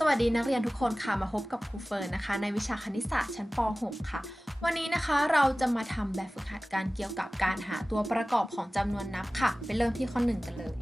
สวัสดีนักเรียนทุกคนค่ะมาพบกับครูเฟิร์นนะคะ ในวิชาคณิตศาสตร์ชั้นป .6 ค่ะ วันนี้นะคะเราจะมาทำแบบฝึกหัดการเกี่ยวกับการหาตัวประกอบของจำนวนนับค่ะ ไปเริ่มที่ข้อ 1 กันเลย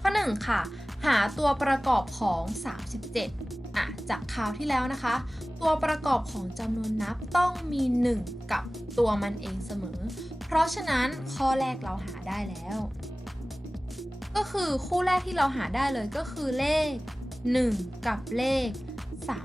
ข้อ 1 ค่ะ หาตัวประกอบของ 37อะจากคราวที่แล้วนะคะ ตัวประกอบของจำนวนนับต้องมี 1 กับตัวมันเองเสมอ เพราะฉะนั้นข้อแรกเราหาได้แล้ว ก็คือคู่แรกที่เราหาได้เลยก็คือเลข 1 กับเลข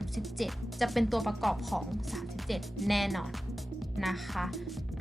37 จะเป็นตัวประกอบของ 37 แน่นอนนะคะ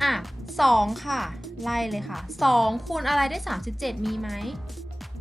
อะ2ค่ะ ไล่เลยค่ะ 2 คูณอะไรได้ 37 มีไหม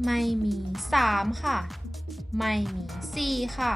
ไม่มี 3 ค่ะ ไม่มี 4 ค่ะ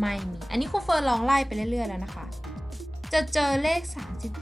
ไม่มี อันนี้ครูเฟิร์นลองไล่ไปเรื่อยๆแล้วนะคะ จะเจอเลข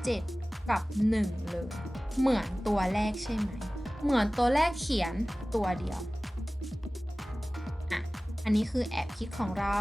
37 กับ 1 เลย เหมือนตัวแรกใช่ไหม เหมือนตัวแรกเขียนตัวเดียว อันนี้คือแอบคิดของเรา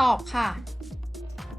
ตอบค่ะ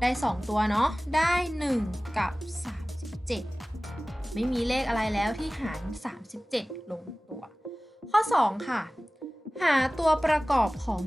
ได้ 2 ตัวเนาะ ได้ 1 กับ 37 ไม่มีเลขอะไรแล้วที่หาร 37 ลงตัว ข้อ 2 ค่ะ หาตัวประกอบของ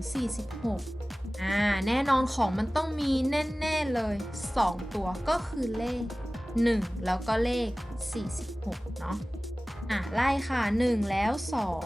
46 อ่า แน่นอนของมันต้องมีแน่ๆเลย 2 ตัวก็คือเลข 1 แล้วก็เลข 46 เนาะ อะไล่ค่ะ 1 แล้ว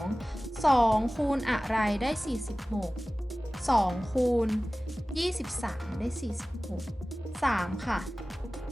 2 2 คูณอะไรได้ 46 2 คูณ 23 ได้ 46 3 ค่ะ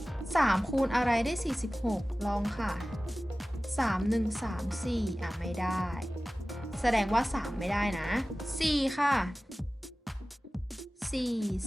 3 คูณอะไรได้ 46 ลองค่ะ 3 1 3 4 อะ ไม่ได้ แสดงว่า 3 ไม่ได้นะ 4 ค่ะ 4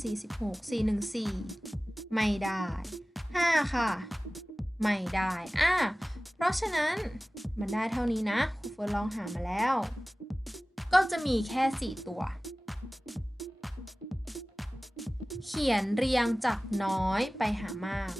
46 4 1 4 ไม่ได้ 5 ค่ะ ไม่ได้ อะ ราะฉะนั้นมันได้เท่านี้นะครูเฟิร์นลองหามาแล้ว ก็จะมีแค่ 4 ตัว เขียนเรียงจากน้อยไปหามาก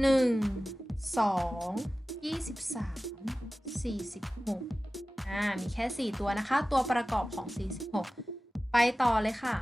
1 2 23 46อ่ามีแค่ 4 ตัวนะคะ ตัวประกอบของ 46 ไปต่อเลยค่ะ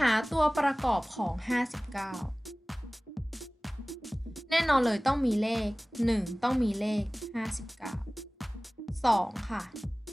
หาตัวประกอบของ 59 แน่นอนเลยต้องมีเลข 1 ต้องมีเลข 59 2 ค่ะ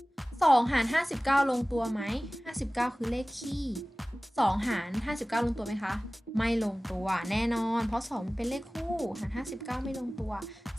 2 หาร 59 ลงตัวไหม 59 คือเลขคี่2หาร 59 ลงตัวไหมคะ ไม่ลงตัวแน่นอน เพราะ 2 เป็นเลขคู่ หาร 59 ไม่ลงตัว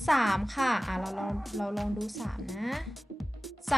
3 ค่ะ อะเราลองเราลองดู 3 นะ 3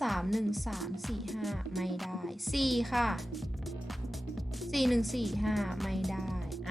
3 1 3 4 5 ไม่ได้ 4 ค่ะ 4 1 4 5 ไม่ได้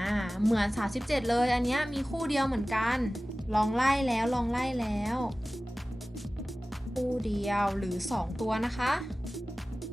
อ่าเหมือน 37 เลยอันนี้มีคู่เดียวเหมือนกัน ลองไล่แล้วลองไล่แล้ว คู่เดียวหรือ 2 ตัวนะคะ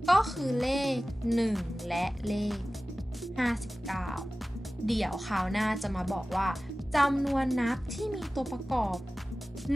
ก็คือเลข 1 และเลข 59 เดี๋ยวคราวหน้าจะมาบอกว่าจำนวนนับที่มีตัวประกอบ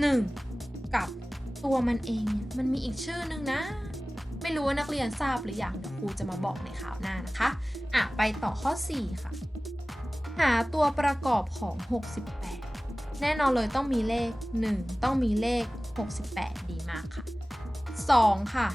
1 กับตัวมันเองมันมีอีกชื่อนึงนะ ไม่รู้ว่านักเรียนทราบหรือยังเดี๋ยวครูจะมาบอกในข่าวหน้านะคะ อะ ไปต่อข้อ 4 ค่ะ หาตัวประกอบของ 68 แน่นอนเลยต้องมีเลข 1 ต้องมีเลข 68 ดีมากค่ะ 2 ค่ะ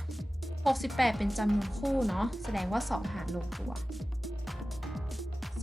68 เป็นจำนวนคู่เนาะแสดงว่า 2 หารลงตัว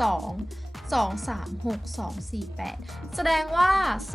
2 2 3 6 2 4 8 แสดงว่า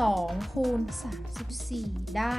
2 คูณ 34 ได้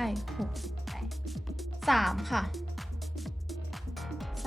68 3 ค่ะ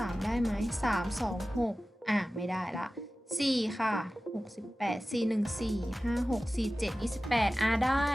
3 ได้ไหม3 2 6 อะ ไม่ได้ละ 4 ค่ะ 68 4 1 4 5 6 4 7 28อะได้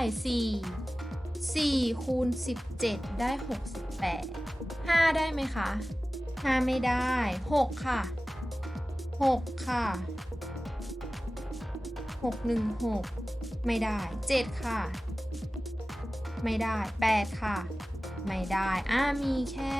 4 4 คูณ 17 ได้ 68 5 ได้ไหมคะ 5 ไม่ได้ 6 ค่ะ 6 ค่ะ 6 1 6 ไม่ได้ 7 ค่ะ ไม่ได้ 8 ค่ะ ไม่ได้ อ่ามีแค่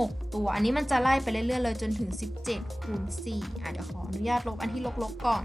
6 ตัว อันนี้มันจะไล่ไปเรื่อยๆเลยจนถึง 17คูณ4อะเดี๋ยวขออนุญาตลบอันที่ลกๆก่อน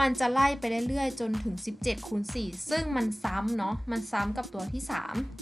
มันจะไล่ไปเรื่อยๆจนถึง 17คูณ4ซึ่งมันซ้ำเนาะ มันซ้ำกับตัวที่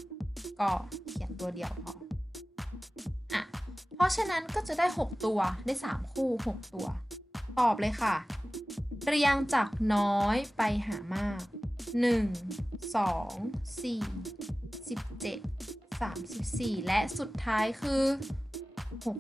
3 ก็เขียนตัวเดียวพออะเพราะฉะนั้นก็จะได้ 6 ตัว ได้ 3 คู่ 6 ตัว ตอบเลยค่ะ เรียงจากน้อยไปหามาก 1 2 4 34 และสุดท้ายคือ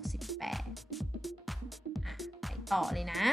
68อะไปต่อเลยนะ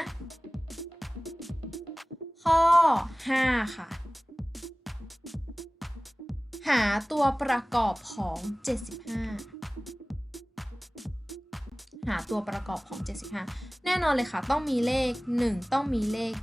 ข้อ 5 ค่ะ หาตัวประกอบของ 75 หาตัวประกอบของ 75 แน่นอนเลยค่ะ ต้องมีเลข 1 ต้องมีเลข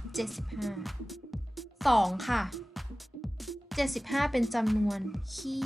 75 2 ค่ะ 75 เป็นจำนวนคี่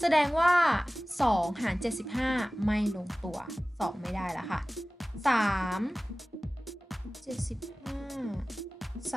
แสดงว่า 2 หาร 75 ไม่ลงตัว 2 ไม่ได้แล้วค่ะ 3 75 3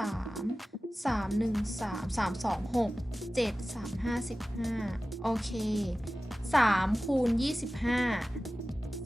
3 1 3 3 2 6 7 3 5 15 โอเค 3 คูณ 25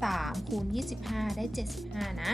3 คูณ 25 ได้ 75 นะ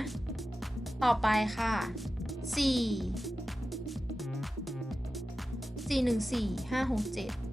ต่อไปค่ะ 4 4 1 4 5 6 7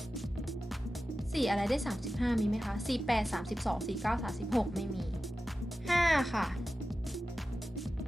4 อะไรได้ 35 มีไหมคะ 4 8 32 4 9 36 ไม่มี 5 ค่ะ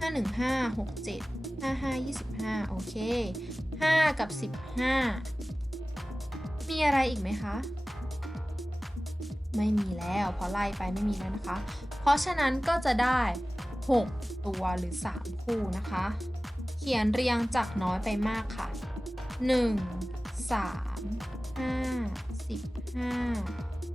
5 1 5 6 7 5 5 25 โอเค 5 กับ 15 มีอะไรอีกไหมคะ ไม่มีแล้ว พอไล่ไปไม่มีแล้วนะคะ เพราะฉะนั้นก็จะได้ 6 ตัวหรือ 3 คู่นะคะ เขียนเรียงจากน้อยไปมากค่ะ 1 3 5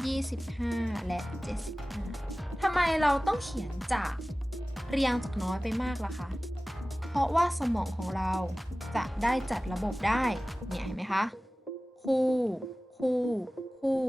25 และ 75ทำไมเราต้องเขียนจากเรียงจากน้อยไปมากล่ะคะ เพราะว่าสมองของเราจะได้จัดระบบได้เนี่ยเห็นไหมคะ คู่ คู่ คู่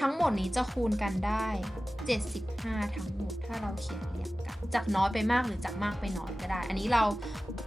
ทั้งหมดนี้จะคูณกันได้ 75 ทั้งหมดถ้าเราเขียนเรียงกัน จากน้อยไปมากหรือจากมากไปน้อยก็ได้ อันนี้เรา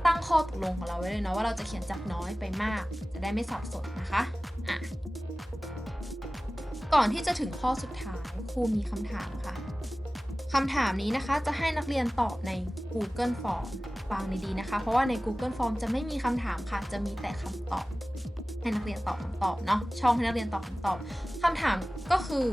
ตั้งข้อตกลงของเราไว้เลยเนาะว่าเราจะเขียนจากน้อยไปมาก จะได้ไม่สับสนนะคะอะ ก่อนที่จะถึงข้อสุดท้ายครูมีคำถามค่ะคำถามนี้นะคะจะให้นักเรียนตอบใน Google Form ฟังดีๆนะคะ เพราะว่าใน Google Form จะไม่มีคำถามค่ะ จะมีแต่คำตอบ ให้นักเรียนตอบคำตอบเนาะช่องให้นักเรียนตอบคำตอบคำถามก็คือ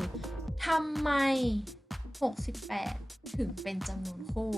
ทำไม 68 ถึงเป็นจำนวนคู่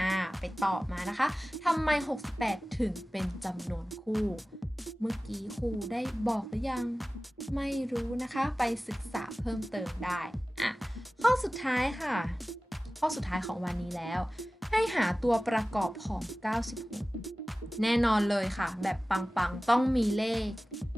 อ่าไปตอบมานะคะทำไม 68 ถึงเป็นจำนวนคู่ เมื่อกี้ครูได้บอกหรือยังไม่รู้นะคะไปศึกษาเพิ่มเติมได้อะข้อสุดท้ายค่ะ ข้อสุดท้ายของวันนี้แล้ว ให้หาตัวประกอบของ 96 แน่นอนเลยค่ะ แบบปังๆ ต้องมีเลข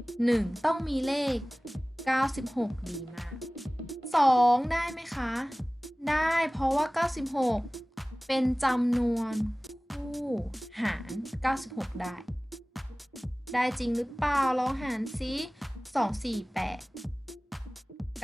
1 ต้องมีเลข 96 ดีมาก 2 ได้ไหมคะ ได้เพราะว่า 96 เป็นจำนวนคู่หาร 96 ได้ ได้จริงหรือเปล่าลองหารซิ2 4 8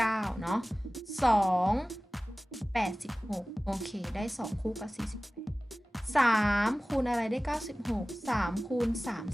9 เนาะ2 86 โอเค ได้ 2 คู่กับ 48 3 คูณอะไรได้ 96 3 คูณ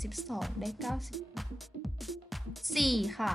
32 ได้96 4ค่ะ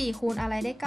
4 คูณอะไรได้ 96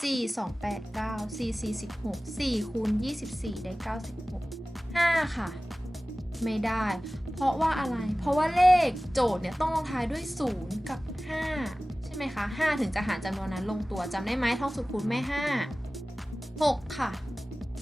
4 2 8 9 4 4 16 4คูณ24 ได้ 96 5 ค่ะ ไม่ได้ เพราะว่าอะไร เพราะว่าเลขโจทย์เนี่ยต้องลงท้ายด้วย 0 กับ 5 ใช่ไหมคะ 5 ถึงจะหารจำนวนนั้นลงตัวจำได้ไหมท่องสุดคูณแม่ 5 6 ค่ะ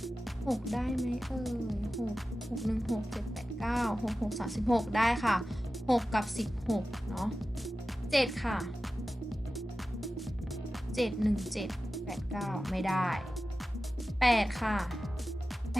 6 ได้ไหมเอ่ย6 6 1 6 7 8 9 6 6 36 ได้ค่ะ 6 กับ 16 เนาะ7 ค่ะ 7 1 7 8 9 ไม่ได้ 8 ค่ะ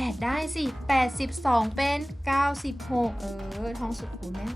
8 ได้สิ 82 เป็น 96 เออท้องสุดคูณแม่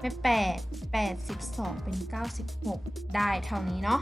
ไม่8 82 เป็น 96 ได้เท่านี้เนาะ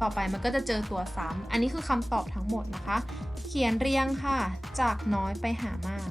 ต่อไปมันก็จะเจอตัวซ้ำอันนี้คือคำตอบทั้งหมดนะคะ เขียนเรียงค่ะ จากน้อยไปหามาก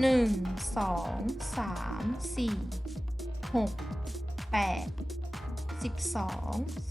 1 2 3 4 6 8 12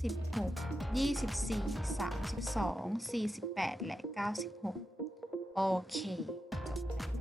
16 24 32 48 และ 96 โอเค จบไปแล้ว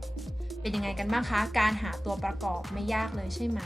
เป็นยังไงกันบ้างคะ การหาตัวประกอบไม่ยากเลยใช่ไหม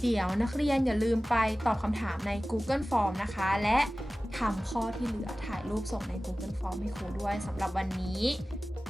เดี๋ยวนักเรียนอย่าลืมไปตอบคำถามใน Google Form นะคะ และทำข้อที่เหลือถ่ายรูปส่งใน Google Form ให้ครูด้วยสำหรับวันนี้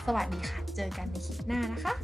สวัสดีค่ะ เจอกันในคลิปหน้านะคะ